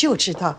就知道，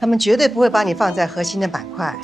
他们绝对不会把你放在核心的板块。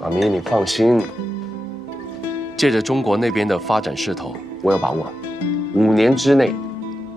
妈咪，你放心，借着中国那边的发展势头，我有把握，五年之内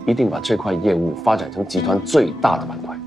一定把这块业务发展成集团最大的板块。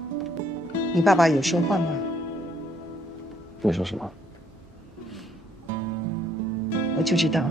你爸爸有说话吗？你说什么？我就知道，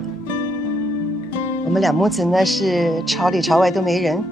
我们两母子呢是朝里朝外都没人。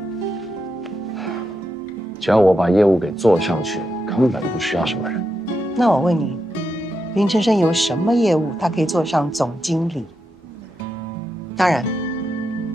只要我把业务给做上去，根本不需要什么人。那我问你，林晨生有什么业务他可以做上总经理？当然，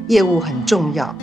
业务很重要，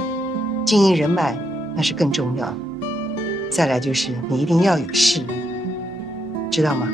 经营人脉那是更重要。再来就是你一定要有事业，知道吗？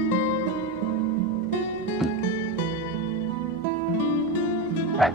哎，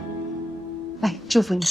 来，祝福你。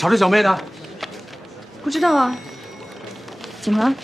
茶水小妹呢？不知道啊，怎么了？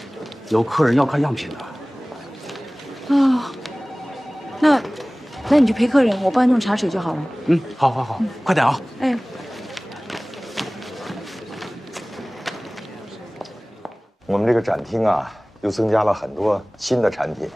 有客人要看样品的。啊，那那你去陪客人，我帮你弄茶水就好了。嗯，好好好，快点啊！哎，我们这个展厅啊，又增加了很多新的产品，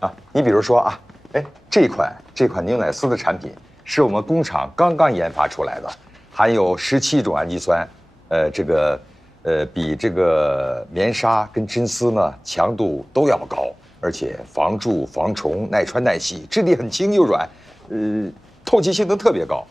啊，你比如说啊，哎，这款这款牛奶丝的产品是我们工厂刚刚研发出来的，含有十七种氨基酸，呃，这个，呃，比这个棉纱跟真丝呢强度都要高，而且防蛀、防虫、耐穿耐洗，质地很轻又软，呃，透气性能特别高，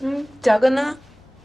嗯，价格呢？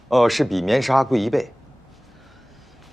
呃，是比棉纱贵一倍。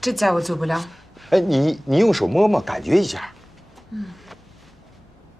这家我做不了。哎，你你用手摸摸，感觉一下。嗯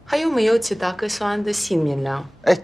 还有没有其他可选的新面料？哎，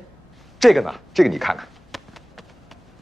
这个呢？这个你看看，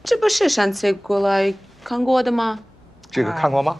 这不是上次过来看过的吗？这个看过吗？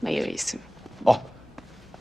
没有意思。哦，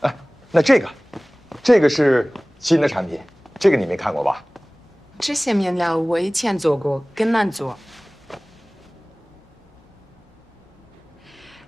哎，那这个，这个是新的产品，这个你没看过吧？这些面料我以前做过，更难做。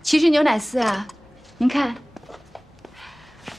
其实牛奶丝啊，您看，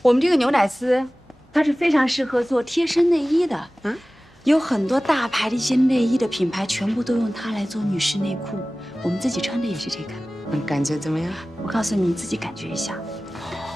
我们这个牛奶丝，它是非常适合做贴身内衣的。嗯，有很多大牌的一些内衣的品牌，全部都用它来做女士内裤。我们自己穿的也是这个。嗯，感觉怎么样？我告诉你，你自己感觉一下，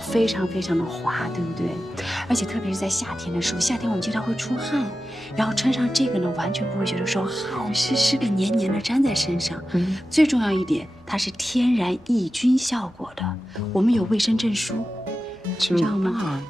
非常非常的滑，对不对？而且特别是在夏天的时候，夏天我们经常会出汗，然后穿上这个呢，完全不会觉得说汗湿湿的、黏黏的粘在身上。嗯，最重要一点，它是天然抑菌效果的，我们有卫生证书，知道吗啊？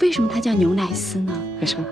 为什么它叫牛奶丝呢？为什么？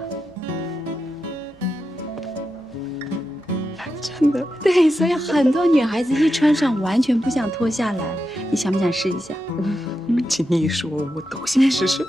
的？对，所以很多女孩子一穿上完全不想脱下来。你想不想试一下？听你一说，我都想试试。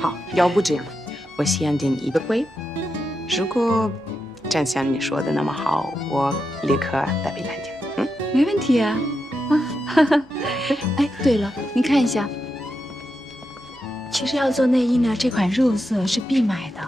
好，要不这样，我先给你一个柜。如果真像你说的那么好，我立刻带给兰姐。嗯，没问题啊。啊，哈哈。哎，对了，您看一下，其实要做内衣呢，这款肉色是必买的，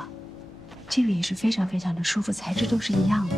这个也是非常非常的舒服，材质都是一样的。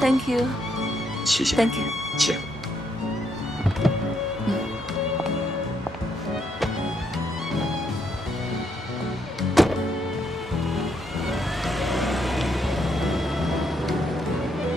Thank you。谢谢。Thank you。请。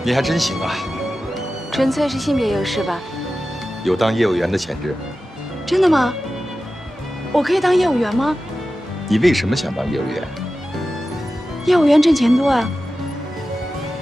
你还真行啊，纯粹是性别优势吧？有当业务员的潜质。真的吗？我可以当业务员吗？你为什么想当业务员？业务员挣钱多啊，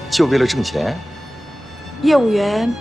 就为了挣钱？业务员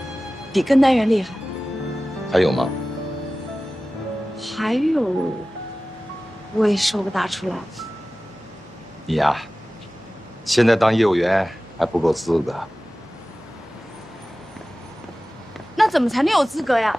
比跟单员厉害。还有吗？还有，我也说不大出来。你呀，现在当业务员还不够资格。那怎么才能有资格呀？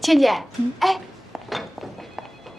倩姐，哎，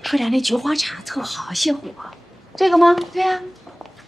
喝点那菊花茶特好，泻火。这个吗？对呀、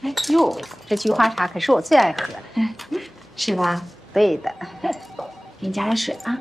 哎呦，这菊花茶可是我最爱喝的。是吧？对的，给你加点水啊。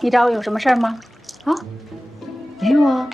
你找我有什么事儿吗？啊，没有啊，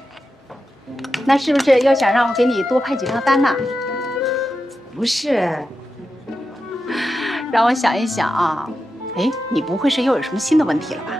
那是不是要想让我给你多派几张单呢？不是，让我想一想啊。哎，你不会是又有什么新的问题了吧？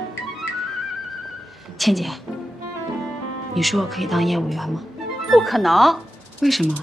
倩姐，你说我可以当业务员吗？不可能。为什么？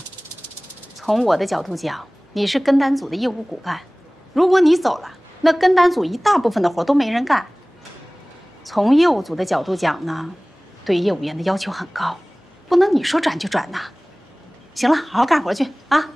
从我的角度讲，你是跟单组的业务骨干，如果你走了，那跟单组一大部分的活都没人干。从业务组的角度讲呢，对业务员的要求很高，不能你说转就转呐。行了，好好干活去啊。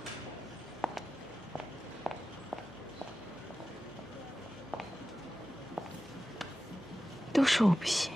都说我不行。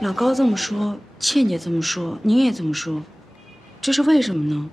老高这么说，倩姐这么说，您也这么说，这是为什么呢？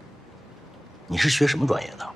你是学什么专业的？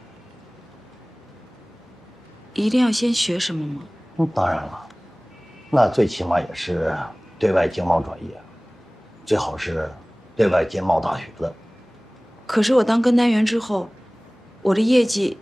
一定要先学什么吗？嗯，当然了，那最起码也是对外经贸专业，最好是对外经贸大学的。可是我当跟单员之后，我的业绩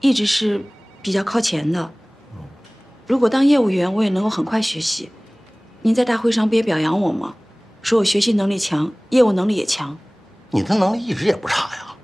一直是比较靠前的。如果当业务员，我也能够很快学习。您在大会上不也表扬我吗？说我学习能力强，业务能力也强。你的能力一直也不差呀。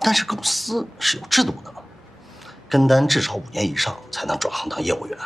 但是公司是有制度的，跟单至少五年以上才能转行当业务员。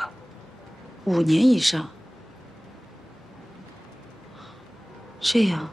五年以上。这样。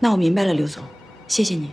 那我明白了，刘总，谢谢你。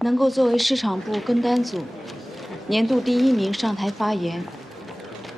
能够作为市场部跟单组年度第一名上台发言，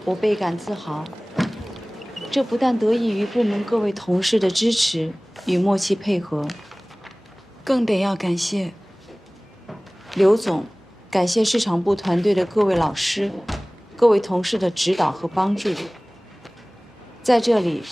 我倍感自豪。这不但得益于部门各位同事的支持与默契配合，更得要感谢刘总，感谢市场部团队的各位老师、各位同事的指导和帮助。在这里，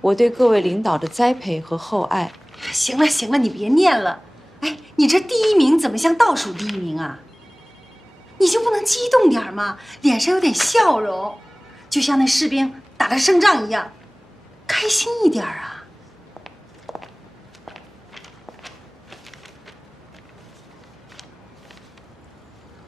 我对各位领导的栽培和厚爱。行了行了，你别念了。哎，你这第一名怎么像倒数第一名啊？你就不能激动点吗？脸上有点笑容，就像那士兵打了胜仗一样，开心一点啊！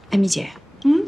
艾米姐，嗯，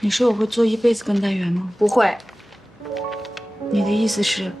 你说我会做一辈子跟单员吗？不会。你的意思是？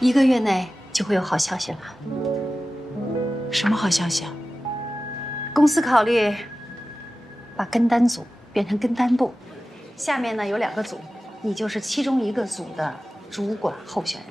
一个月内就会有好消息了。什么好消息啊？公司考虑把跟单组变成跟单部，下面呢有两个组，你就是其中一个组的主管候选人。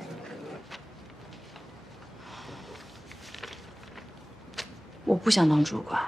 我不想当主管，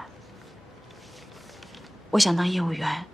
我想当业务员。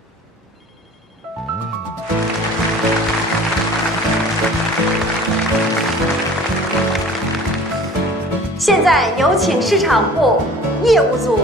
现在有请市场部业务组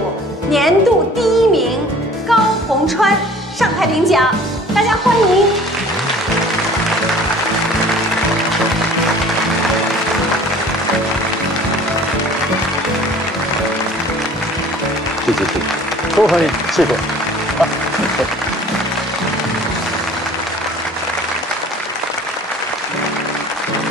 年度第一名高洪川上台领奖，大家欢迎。谢谢谢谢，多欢迎，谢谢。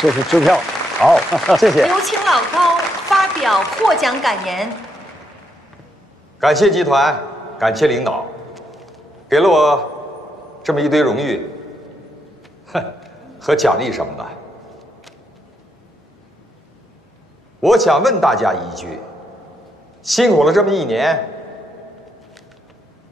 这是支票，好，谢谢。有请老高发表获奖感言。感谢集团，感谢领导，给了我这么一堆荣誉，哼，和奖励什么的。我想问大家一句：辛苦了这么一年，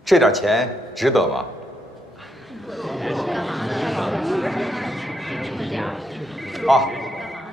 这点钱值得吗？啊，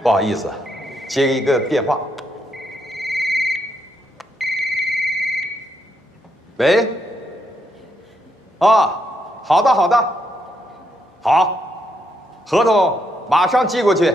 不好意思，接一个电话。喂。啊，好的，好的，好，合同马上寄过去。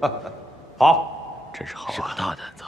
好，真是好，是个大胆子。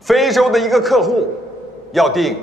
非洲的一个客户要订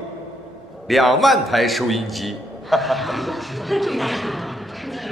两万台收音机。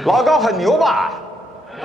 老高很牛吧？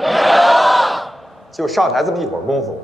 就上台这么一会儿功夫，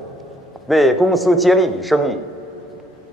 为公司接了一笔生意，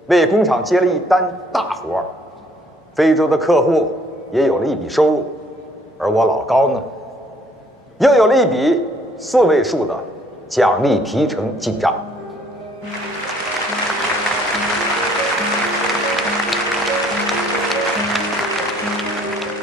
为工厂接了一单大活儿，非洲的客户也有了一笔收入，而我老高呢，又有了一笔四位数的奖励提成进账。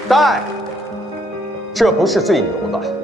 但这不是最牛的。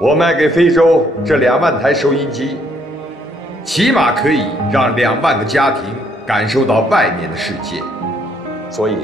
我卖给非洲这两万台收音机，起码可以让两万个家庭感受到外面的世界。所以，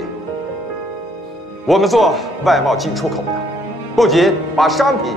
我们做外贸进出口的，不仅把商品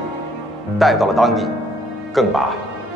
带到了当地，更把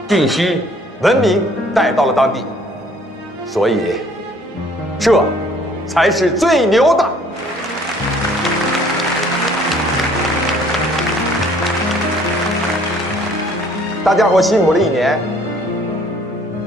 定心文明带到了当地。所以，这才是最牛的。大家伙辛苦了一年，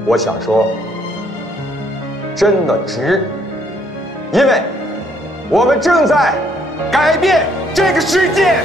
我想说，真的值，因为我们正在改变这个世界。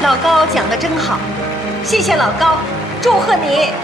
老高讲的真好，谢谢老高，祝贺你。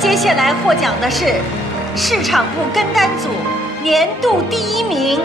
接下来获奖的是市场部跟单组年度第一名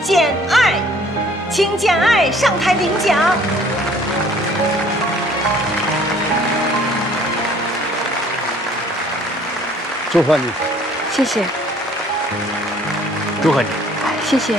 简爱。请简爱上台领奖。祝贺你，谢谢，祝贺你。谢谢。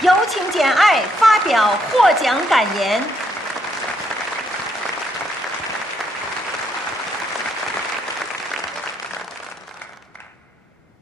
有请简爱发表获奖感言。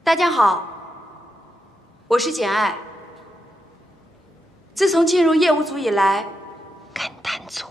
大家好。我是简爱。自从进入业务组以来，跟单组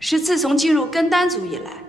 是自从进入跟单组以来，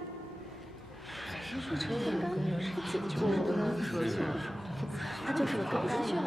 他就是个跟单项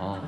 哦。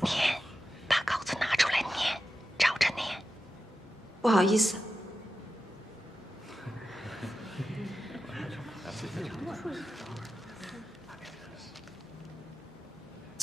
念，把稿子拿出来念，照着念。不好意思。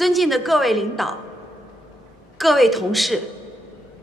尊敬的各位领导、各位同事，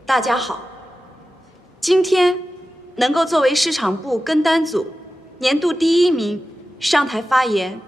大家好！今天能够作为市场部跟单组年度第一名上台发言，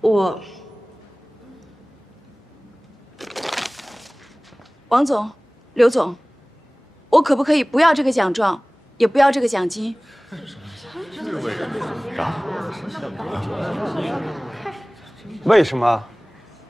我王总、刘总，我可不可以不要这个奖状，也不要这个奖金？为什么？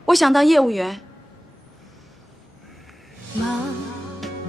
我想当业务员。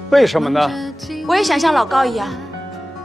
为什么呢？我也想像老高一样，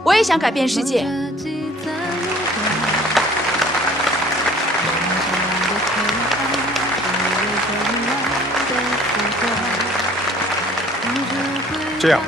我也想改变世界。这样吧，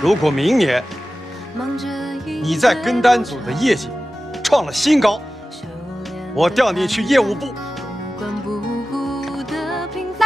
如果明年你在跟单组的业绩创了新高，我调你去业务部。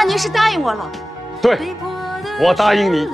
那您是答应我了？对，我答应你。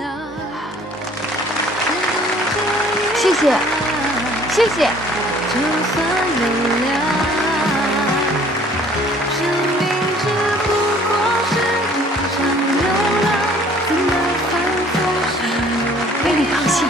谢谢，谢谢。为你高兴。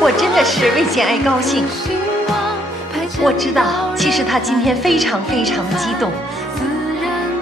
我真的是为简爱高兴。我知道，其实他今天非常非常激动，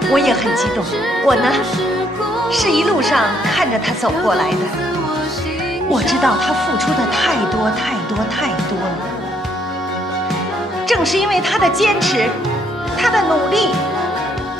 我也很激动。我呢，是一路上看着他走过来的。我知道他付出的太多太多太多了。正是因为他的坚持，他的努力，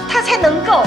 他才能够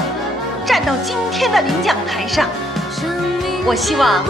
站到今天的领奖台上。我希望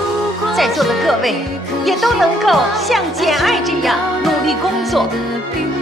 在座的各位也都能够像简爱这样努力工作，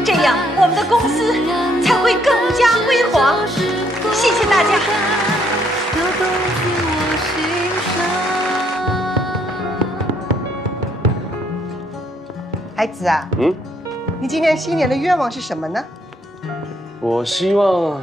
这样我们的公司才会更加辉煌。谢谢大家。孩子啊，嗯，你今年新年的愿望是什么呢？我希望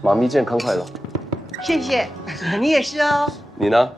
妈咪健康快乐。谢谢，你也是哦。你呢？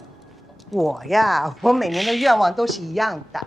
我呀，我每年的愿望都是一样的。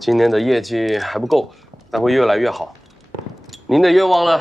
今年的业绩还不够，但会越来越好。您的愿望呢，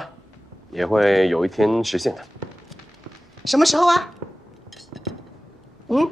也会有一天实现的。什么时候啊？嗯，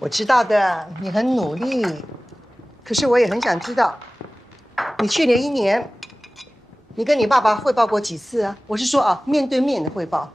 我知道的，你很努力，可是我也很想知道，你去年一年，你跟你爸爸汇报过几次啊？我是说啊，面对面的汇报。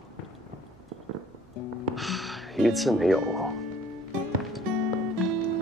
一次没有。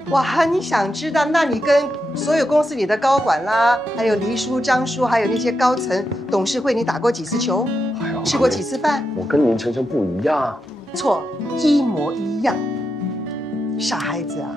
我很想知道，那你跟所有公司里的高管啦，还有黎叔、张叔，还有那些高层董事会，你打过几次球？吃过几次饭？我跟林晨晨不一样。错，一模一样。傻孩子啊，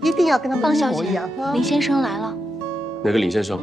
一定要跟他们一模一样。林先生来了。哪个林先生？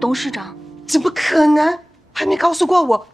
董事长。怎么可能？还没告诉过我。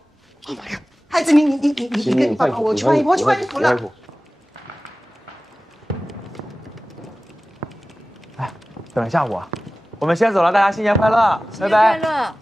Oh my god！孩子，你你你你你跟你爸爸，我去换衣服，我去换衣服了。等一下我，我们先走了，大家新年快乐，拜拜。快乐。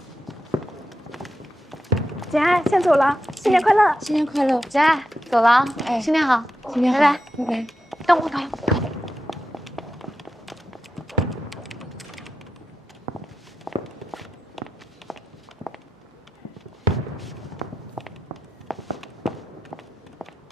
简爱，先走了，新年快乐，新年快乐，简爱，走了啊，哎，新年好，新年好，拜拜，拜拜。等我，等我。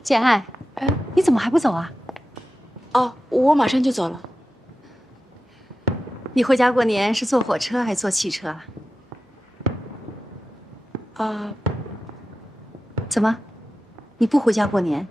简爱，哎，你怎么还不走啊？哦，我马上就走了。你回家过年是坐火车还是坐汽车啊？啊，怎么？你不回家过年？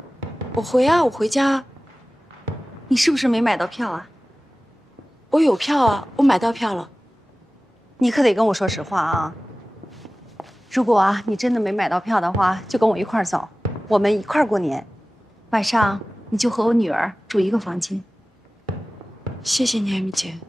我回啊，我回家。你是不是没买到票啊？我有票啊，我买到票了。你可得跟我说实话啊！如果啊，你真的没买到票的话，就跟我一块儿走，我们一块儿过年。晚上你就和我女儿住一个房间。谢谢你，艾米姐。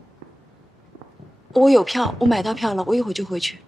我有票，我买到票了，我一会儿就回去。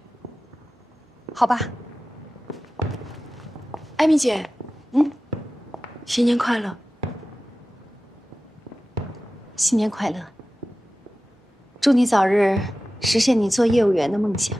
好吧。艾米姐，嗯，新年快乐！新年快乐！祝你早日实现你做业务员的梦想。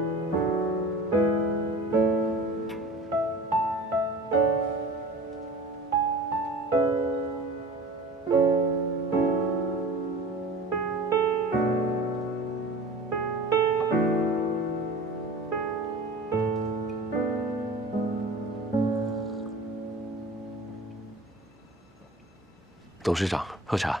董事长，喝茶。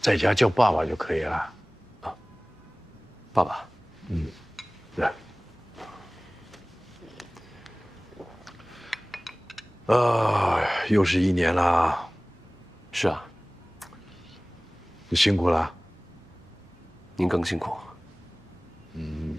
在家叫爸爸就可以了。啊，爸爸。嗯，对。啊，又是一年了。是啊。你辛苦了。您更辛苦。嗯。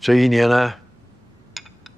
这一年呢，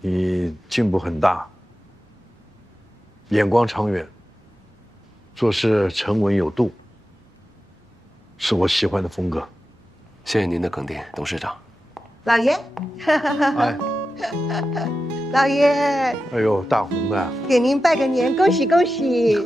你进步很大。眼光长远，做事沉稳有度，是我喜欢的风格。谢谢您的肯定，董事长。老爷，哎，老爷，哎呦，大红的！给您拜个年，恭喜恭喜！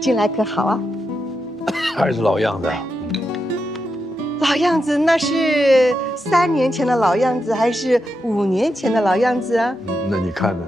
进来可好啊？还是老样子。老样子，那是三年前的老样子，还是五年前的老样子啊？那你看呢？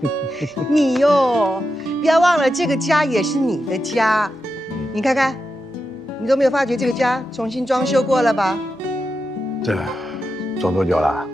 你哟，不要忘了，这个家也是你的家。你看看，你都没有发觉这个家重新装修过了吧？这装多久了？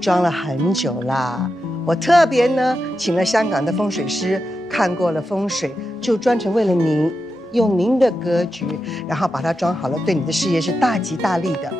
装了很久啦。我特别呢，请了香港的风水师看过了风水，就专程为了你。用您的格局，然后把它装好了，对你的事业是大吉大利的。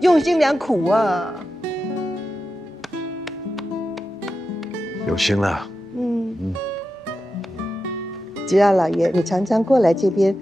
用心良苦啊。有心了。嗯嗯。只要老爷你常常过来这边，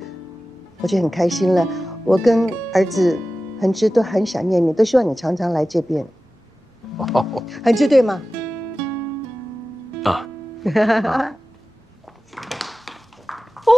我就很开心了。我跟儿子恒之都很想念你，都希望你常常来这边。哦，恒之对吗？啊。哦，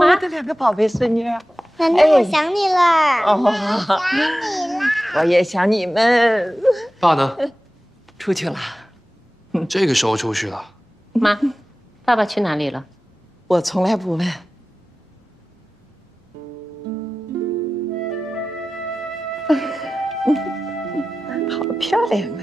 我的两个宝贝孙女。奶奶，我想你了。哦，想你了。我也想你们。爸呢？出去了。这个时候出去了。妈，爸爸去哪里了？我从来不问。好漂亮啊！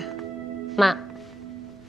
妈，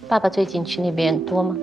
爸爸最近去那边多吗？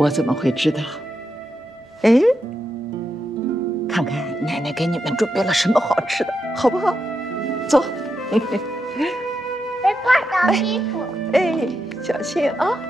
我怎么会知道？哎，看看奶奶给你们准备了什么好吃的，好不好？走。别挂到衣服。哎，小心啊！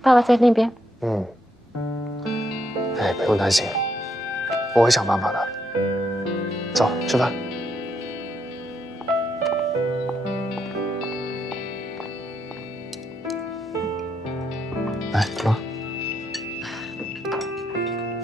爸爸在那边。嗯。哎，不用担心，我会想办法的。走，吃饭。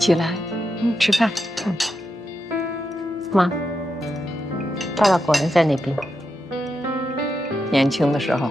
起来，嗯，吃饭。嗯。妈，爸爸果然在那边。年轻的时候，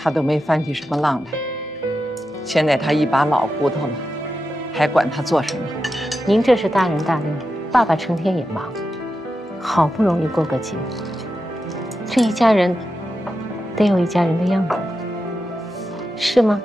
他都没翻起什么浪来。现在他一把老骨头了，还管他做什么？您这是大人大量，爸爸成天也忙，好不容易过个节，这一家人得有一家人的样子，是吗？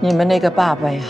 你们那个爸爸呀，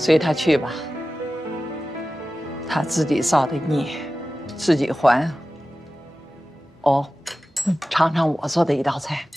随他去吧。他自己造的孽，自己还。哦，尝尝我做的一道菜。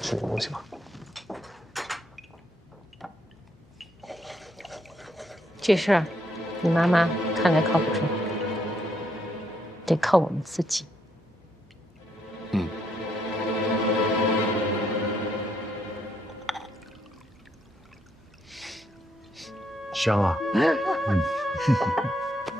吃点东西吧。这事儿，你妈妈看来靠不住，得靠我们自己。香啊！嗯。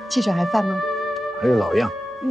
汽水还饭吗？还是老样。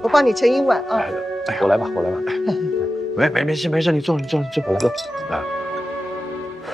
我帮你盛一碗啊。哎，我来吧，我来吧。没没没事没事，你坐你坐你坐，我来坐。啊，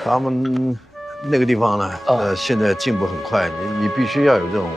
他们那个地方呢，呃，现在进步很快，你你必须要有这种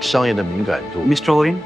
商业的敏感度。Mr. Lin,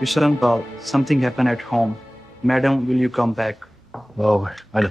you said about something happened at home. Madam, will you come back? Oh, I know.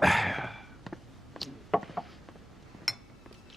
哎呀，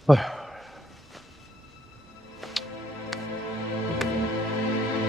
哎呀，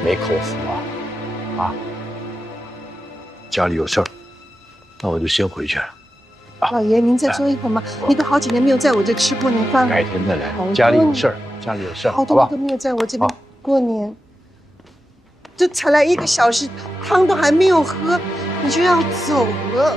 没口福啊！啊，家里有事儿，那我就先回去了。老爷，您再坐一会儿嘛，你都好几年没有在我这吃过年饭了。改天再来，家里有事儿，家里有事儿，好多年都没有在我这边过年，这才来一个小时，汤都还没有喝，你就要走了。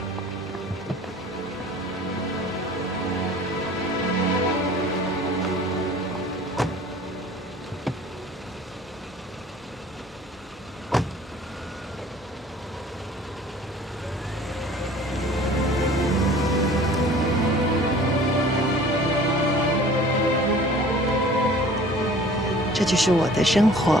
这就是我的生活。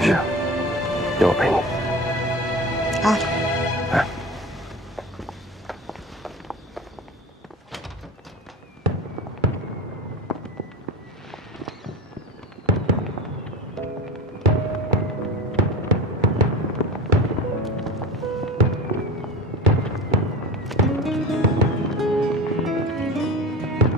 是，有我陪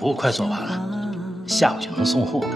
服快做完了，下午就能送货了。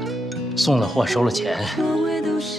送了货，收了钱，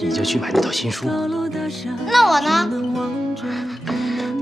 你就去买那套新书。那我呢？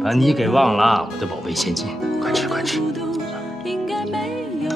把你给忘了，我的宝贝千金，快吃快吃。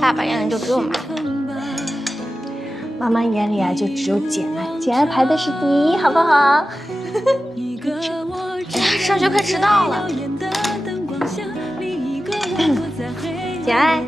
爸爸眼里就只有妈。妈妈眼里啊，就只有简爱，简爱排的是第一，好不好？上学快迟到了。简爱，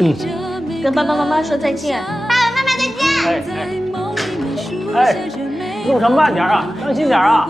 嗯，跟爸爸妈妈说再见。爸爸妈妈再见。哎哎，路上慢点啊，当心点啊。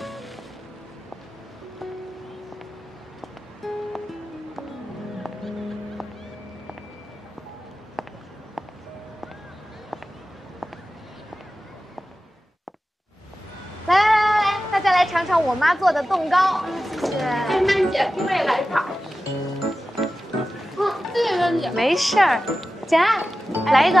事儿，简爱，来一个。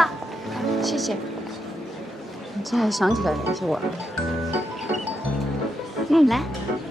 谢谢。你这还想起来联系我了？嗯，来，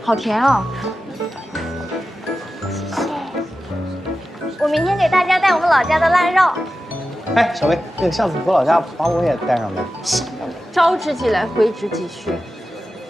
好甜哦。谢谢我明天给大家带我们老家的腊肉。哎，小薇，那个下次回老家把我也带上呗。招之即来，挥之即去。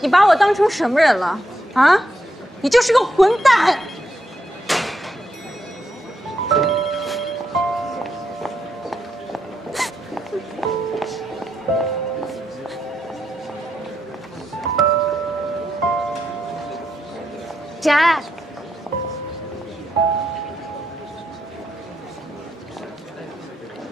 你把我当成什么人了？啊？你就是个混蛋！简爱，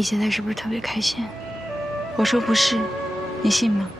你现在是不是特别开心？我说不是，你信吗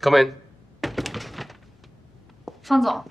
？Come in，方总，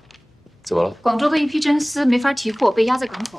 怎么了？广州的一批真丝没法提货，被压在港口，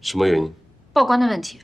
什么原因？报关的问题。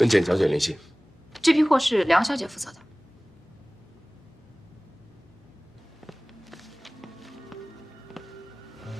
跟简小姐联系。这批货是梁小姐负责的。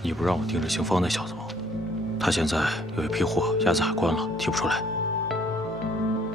你不让我盯着姓方那小子吗？他现在有一批货压在海关了，提不出来。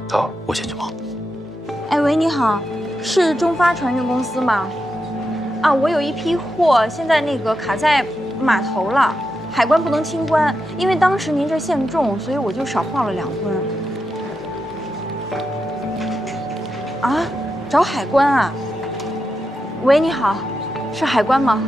好，我先去忙。哎喂，你好，是中发船运公司吗？啊，我有一批货，现在那个卡在码头了，海关不能清关，因为当时您这限重，所以我就少报了两吨。啊，找海关啊？喂，你好，是海关吗？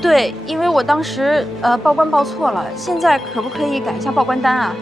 对，因为我当时呃报关报错了，现在可不可以改一下报关单啊？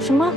什么？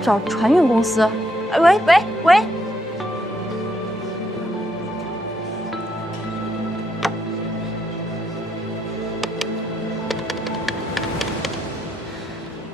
找船运公司？哎，喂喂喂！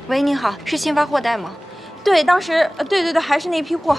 喂，你好，是新发货代吗？对，当时呃，对对对，还是那批货。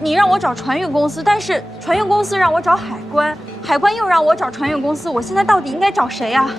你让我找船运公司，但是船运公司让我找海关，海关又让我找船运公司，我现在到底应该找谁呀？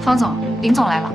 方总，林总来了。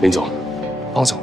林总，方总，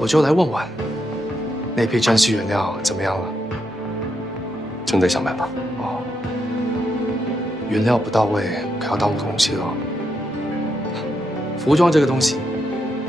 我就来问问，那批真丝原料怎么样了？正在想办法。哦，原料不到位，可要耽误东西了。服装这个东西，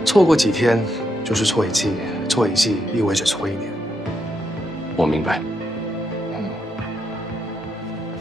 错过几天就是错一季，错一季意味着错一年。我明白。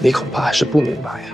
你恐怕还是不明白呀。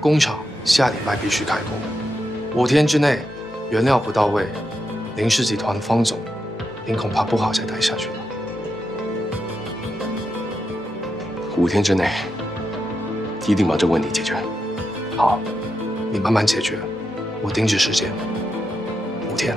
工厂下礼拜必须开工，五天之内原料不到位，林氏集团方总，您恐怕不好再待下去了。五天之内，一定把这个问题解决。好，你慢慢解决，我定制时间，五天。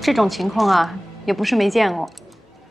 这种情况啊，也不是没见过。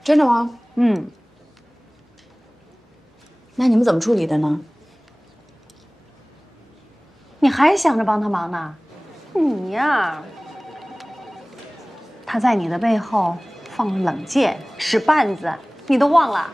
真的吗？嗯，那你们怎么处理的呢？你还想着帮他忙呢？你呀，他在你的背后放冷箭、使绊子，你都忘了？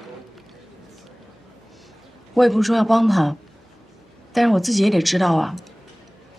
我也不是说要帮他，但是我自己也得知道啊，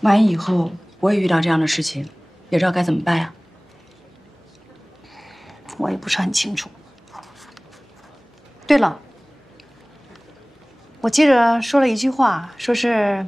万一以后我也遇到这样的事情，也知道该怎么办呀。我也不是很清楚。对了，我记着说了一句话，说是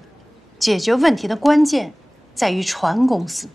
解决问题的关键在于船公司。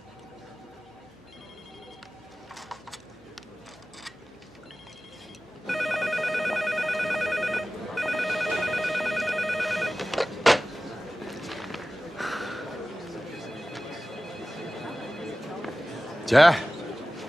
姐，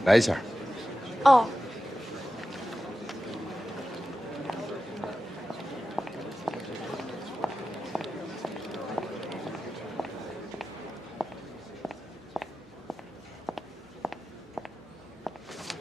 来一下。哦，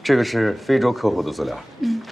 这个是非洲客户的资料，嗯，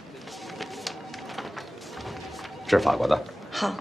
这是法国的，好。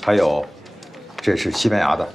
还有，这是西班牙的。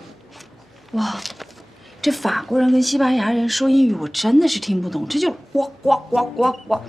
哇，这法国人跟西班牙人说英语，我真的是听不懂，这就呱呱呱呱呱。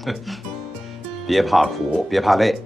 别怕苦，别怕累，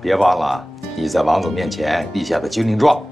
别忘了你在王总面前立下的军令状。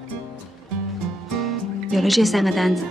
有了这三个单子，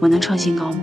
我能创新高吗？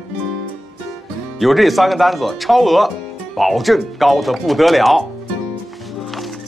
有这三个单子，超额，保证高的不得了。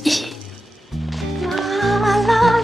啦啦啦啦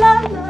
啦啦！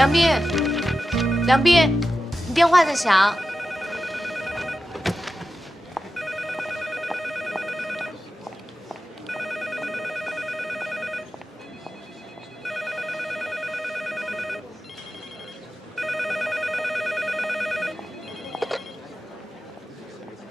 梁斌，梁斌，你电话在响。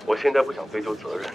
我现在不想追究责任，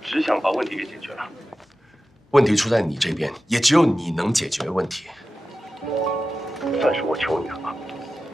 只想把问题给解决了。问题出在你这边，也只有你能解决问题。算是我求你了，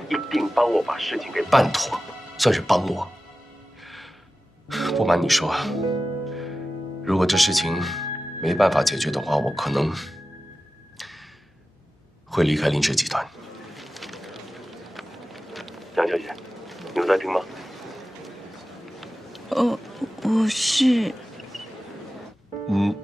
一定帮我把事情给办妥，算是帮我。不瞒你说，如果这事情没办法解决的话，我可能会离开林氏集团。杨小姐，你有在听吗？哦，我是，嗯，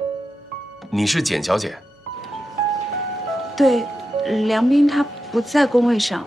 你是简小姐。对，梁斌他不在工位上。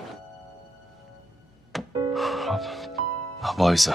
啊，不好意思，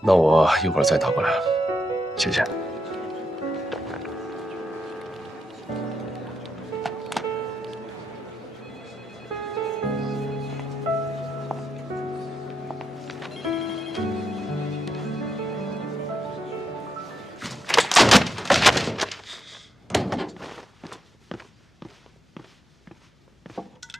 那我一会儿再打过来，谢谢。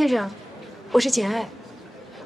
先生，我是简爱，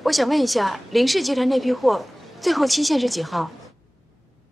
我想问一下，林氏集团那批货最后期限是几号？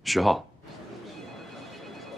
十号。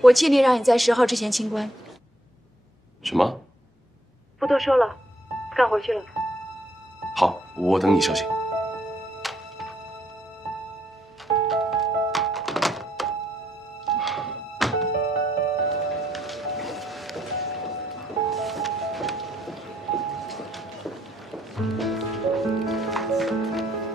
我尽力让你在十号之前清关。什么？不多说了，干活去了。好，我等你消息。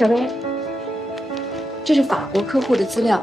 小薇，这是法国客户的资料，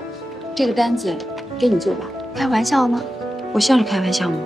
这个单子给你做吧。开玩笑呢？我像是开玩笑吗？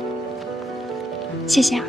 谢谢啊。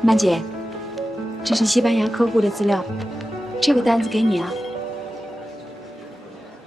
曼姐，这是西班牙客户的资料，这个单子给你啊。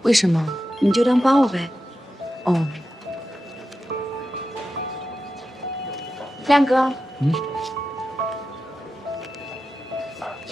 为什么？你就当帮我呗。哦，亮哥，嗯，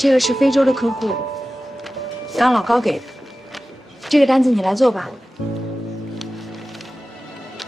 这个是非洲的客户，刚老高给的。这个单子你来做吧。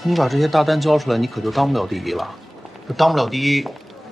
你把这些大单交出来，你可就当不了第一了。这当不了第一，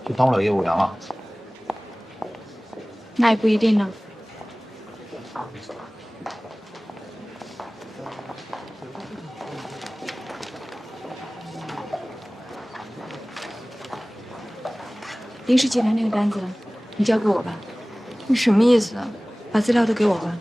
就当不了业务员了。那也不一定呢。林氏集团那个单子，你交给我吧。你什么意思？把资料都给我吧。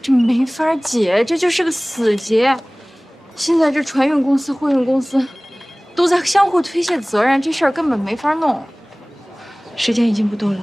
这没法解，这就是个死结。现在这船运公司、货运公司都在相互推卸责任，这事儿根本没法弄。时间已经不多了，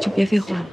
就别废话了。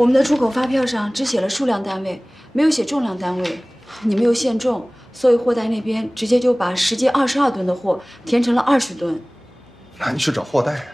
我们的出口发票上只写了数量单位，没有写重量单位。你没有限重，所以货代那边直接就把实际二十二吨的货填成了二十吨。那你去找货代啊？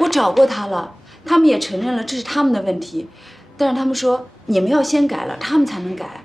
我找过他了，他们也承认了这是他们的问题，但是他们说你们要先改了，他们才能改。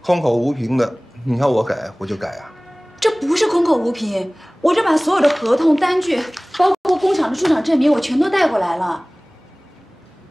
空口无凭的，你要我改我就改啊。这不是空口无凭，我这把所有的合同、单据，包括工厂的出厂证明，我全都带过来了。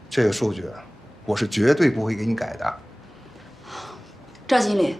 这个数据，我是绝对不会给你改的。赵经理，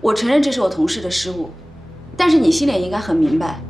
我承认这是我同事的失误，但是你心里应该很明白，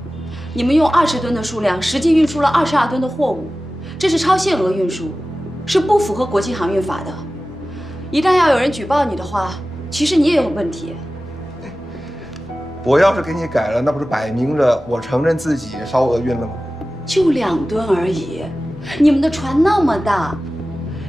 你们用二十吨的数量，实际运输了二十二吨的货物，这是超限额运输，是不符合国际航运法的。一旦要有人举报你的话，其实你也有问题。我要是给你改了，那不是摆明着我承认自己超额运了吗？就两吨而已，你们的船那么大，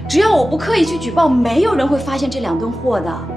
只要我不刻意去举报，没有人会发现这两吨货的。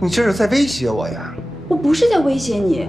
你这是在威胁我呀？我不是在威胁你，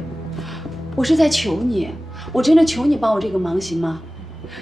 我是在求你，我真的求你帮我这个忙，行吗？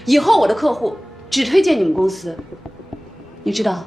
以后我的客户只推荐你们公司。你知道，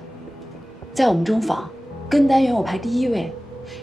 在我们中纺，跟单员我排第一位，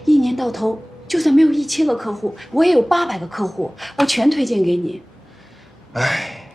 一年到头就算没有一千个客户，我也有八百个客户，我全推荐给你。哎，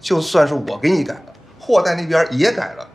就算是我给你改了，货代那边也改了，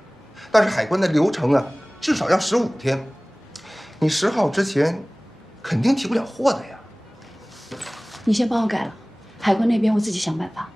但是海关的流程啊，至少要十五天。你十号之前肯定提不了货的呀。你先帮我改了，海关那边我自己想办法。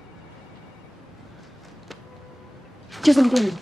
就这么定了。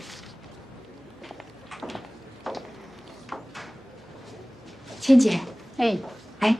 倩姐，哎，哎，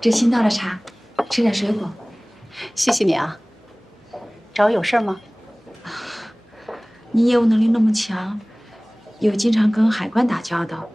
这新倒的茶，吃点水果。谢谢你啊。找我有事吗？你业务能力那么强，又经常跟海关打交道，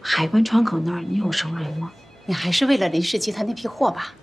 海关窗口那儿你有熟人吗？你还是为了林氏集团那批货吧？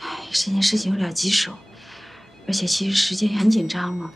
哎，这件事情有点棘手，而且其实时间也很紧张了。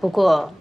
不过，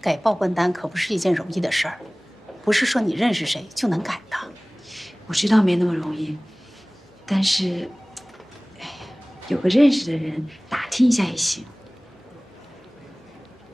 改报关单可不是一件容易的事儿，不是说你认识谁就能改的。我知道没那么容易，但是，有个认识的人打听一下也行。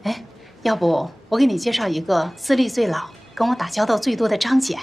哎，要不我给你介绍一个资历最老、跟我打交道最多的张姐，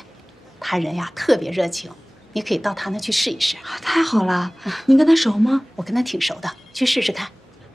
她人呀特别热情，你可以到她那去试一试。太好了，你跟她熟吗？我跟她挺熟的，去试试看。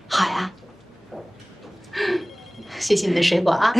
好呀。谢谢你的水果啊。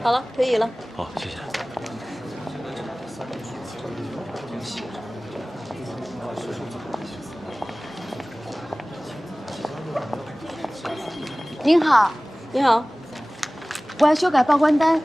好了，可以了。好，谢谢。您好，你好。我要修改报关单。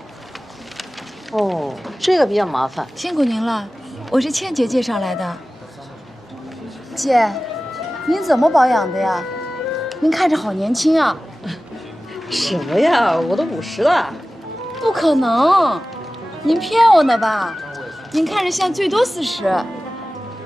哦，这个比较麻烦。辛苦您了，我是倩姐介绍来的。姐，您怎么保养的呀？您看着好年轻啊！什么呀，我都五十了。不可能，您骗我呢吧？您看着像最多四十。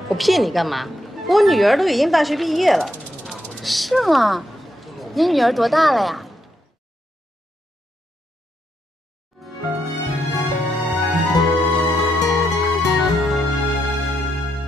我骗你干嘛？我女儿都已经大学毕业了。是吗？您女儿多大了呀？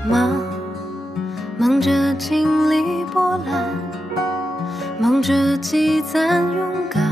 忙，忙着经历波澜，忙着积攒勇敢。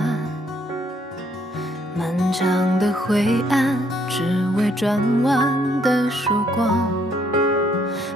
漫长的灰暗，只为转弯的曙光。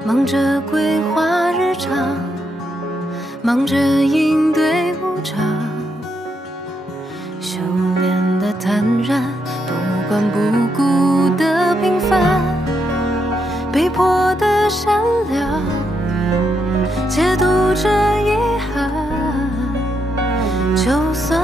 忙着规划日常，忙着应对无常。修炼的坦然，不管不顾的平凡。被迫的善良，解读着遗憾，就算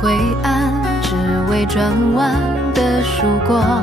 灰暗，只为转弯的曙光。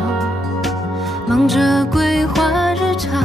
忙着规划日常，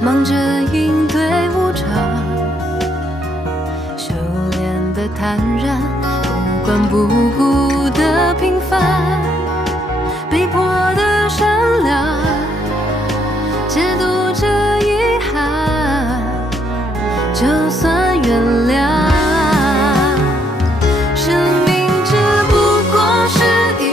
忙着应对无常，修炼的坦然，不管不顾的平凡，